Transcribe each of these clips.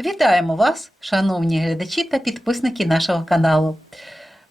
Вітаємо вас, шановні глядачі та підписники нашого каналу.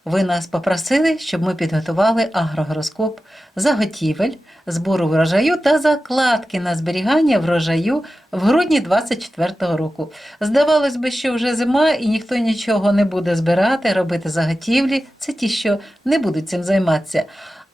Ви нас попросили, щоб ми підготували агрогороскоп заготівель, збору врожаю та закладки на зберігання врожаю в грудні 24 року. Здавалось би, що вже зима і ніхто нічого не буде збирати, робити заготівлі. Це ті, що не будуть цим займатися.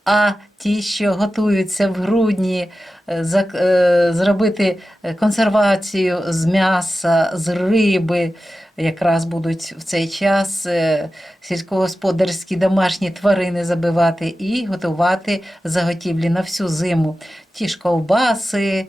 А ті, що готуються в грудні е, е, зробити е, консервацію з м'яса, з риби, якраз будуть в цей час сільськогосподарські домашні тварини забивати і готувати заготівлі на всю зиму. Ті ж ковбаси,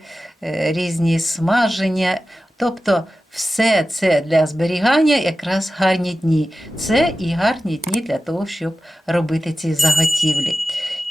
різні смаження. Тобто все це для зберігання якраз гарні дні. Це і гарні дні для того, щоб робити ці заготівлі.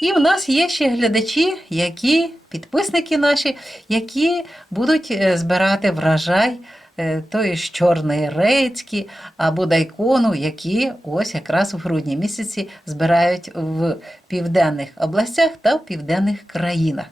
І в нас є ще глядачі, які підписники наші, які будуть е, збирати врожай е, тої ж чорної рецьки або дайкону, які ось якраз в грудні місяці збирають в південних областях та в південних країнах.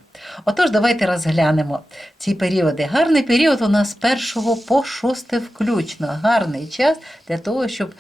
Отож, давайте розглянемо ці періоди. Гарний період у нас з 1 по 6 включно. Гарний час для того, щоб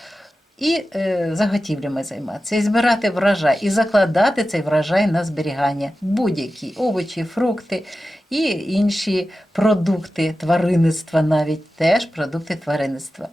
і е, заготівлями займатися, і збирати врожай, і закладати цей врожай на зберігання. Будь-які овочі, фрукти і інші продукти тваринництва, навіть теж продукти тваринництва.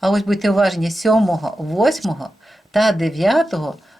А ось будьте уважні, 7, 8 та 9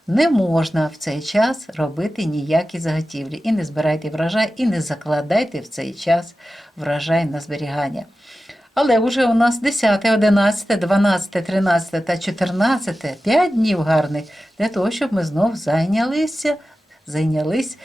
не можна в цей час робити ніякі заготівлі. І не збирайте врожай, і не закладайте в цей час врожай на зберігання. Але вже у нас 10, 11, 12, 13 та 14 5 днів гарних для того, щоб ми знов зайнялися, зайнялись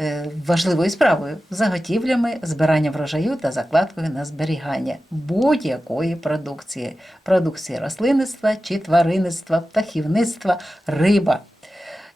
е, важливою справою заготівлями, збиранням врожаю та закладкою на зберігання будь-якої продукції, продукції рослинництва чи тваринництва, птахівництва, риба.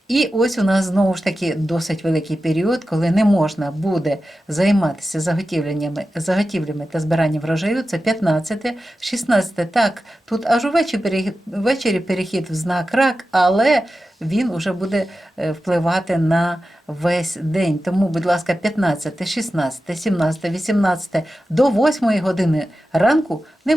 І ось у нас знову ж таки досить великий період, коли не можна буде займатися заготівлями, заготівлями та збиранням врожаю. Це 15, 16. Так, тут аж увечері перехід, в знак рак, але він вже буде е, впливати на весь день. Тому, будь ласка, 15, 16, 17, 18 до 8 години ранку не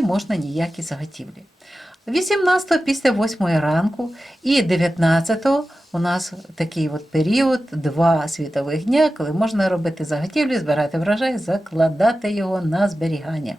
можна ніякі заготівлі. 18 після 8 ранку і 19 у нас такий от період, два світових дня, коли можна робити заготівлі, збирати врожай, закладати його на зберігання.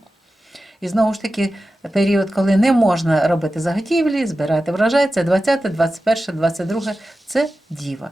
І знову ж таки, період, коли не можна робити заготівлі, збирати врожай, це 20, 21, 22, це діва.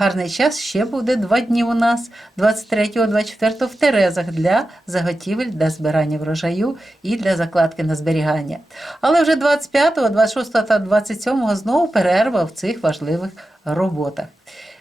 Гарний час ще буде два дні у нас, 23-24 в Терезах для заготівель, для збирання врожаю і для закладки на зберігання. Але вже 25, 26 та 27 знову перерва в цих важливих роботах.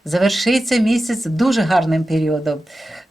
Завершиться місяць дуже гарним періодом.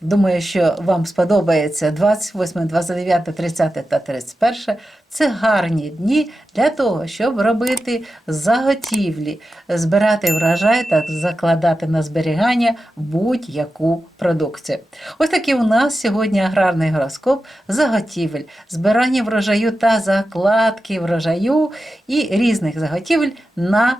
Думаю, що вам сподобається 28, 29, 30 та 31. Це гарні дні для того, щоб робити заготівлі, збирати врожай та закладати на зберігання будь-яку продукцію. Ось такий у нас сьогодні аграрний гороскоп заготівель, збирання врожаю та закладки врожаю і різних заготівель на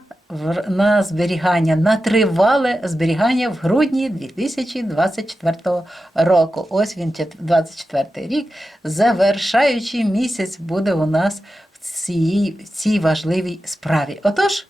на зберігання, на тривале зберігання в грудні 2024 року. Ось він, чет- 24 рік, завершаючий місяць буде у нас в цій, в цій важливій справі. Отож,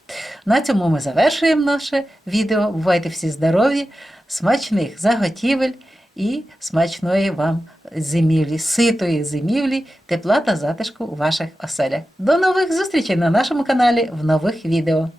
на цьому ми завершуємо наше відео. Бувайте всі здорові, смачних заготівель і смачної вам зимівлі, ситої зимівлі, тепла та затишку у ваших оселях. До нових зустрічей на нашому каналі в нових відео.